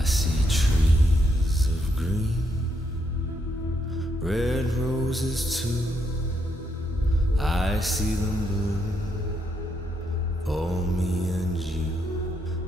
I see trees of green, red roses too. I see them bloom, oh me and you.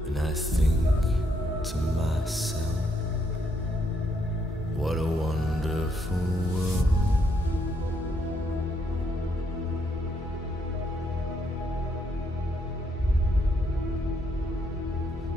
And I think to myself, what a wonderful world.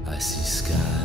I see skies.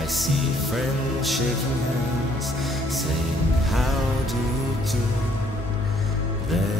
I see friends shaking hands, saying, How do you do? They're